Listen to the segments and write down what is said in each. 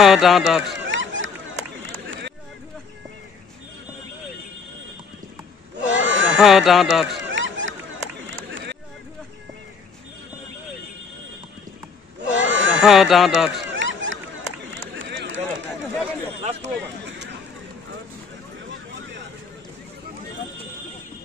Oh, down, down. Oh, down, down. Oh, down, down. Last one. over.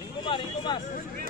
Ingo Kumar, Ingo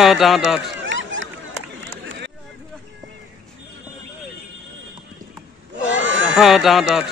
Oh, down, down. Oh, down, down.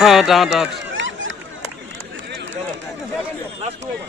Oh, down, down. Last two over.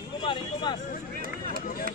Ingo Mar, Ingo Mar.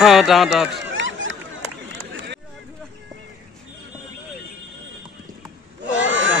oh, down, down.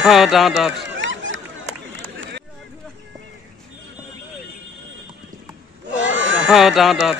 Oh, down, down. Oh, down, down.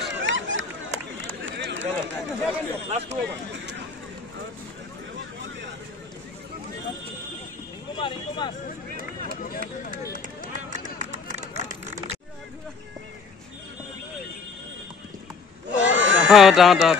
Last two over. Ingo bar, ingo bar. out, out, out.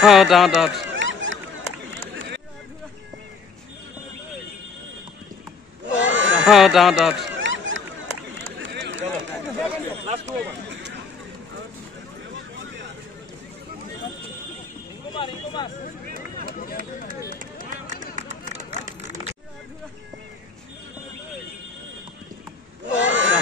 Out, out, out. Out, out, out. Last two over. Ingo Mar, Ingo Mar.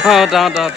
Oh, down, down.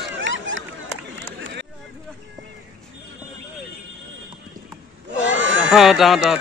Oh, down, down.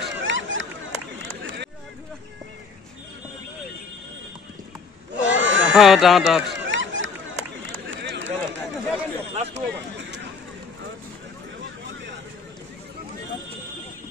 Oh, down, down. Last one.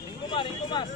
Ingo Mar, Ingo Mar.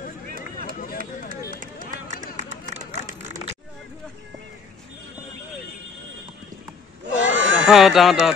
Dot, dot, dot.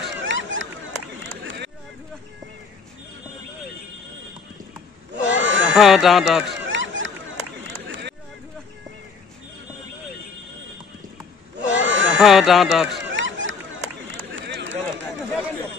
Dot, dot, dot. Dot, dot, dot.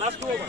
Last two over.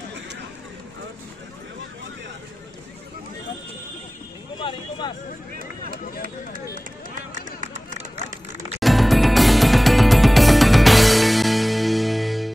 Ingo mas, ingo.